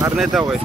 არ ნედავე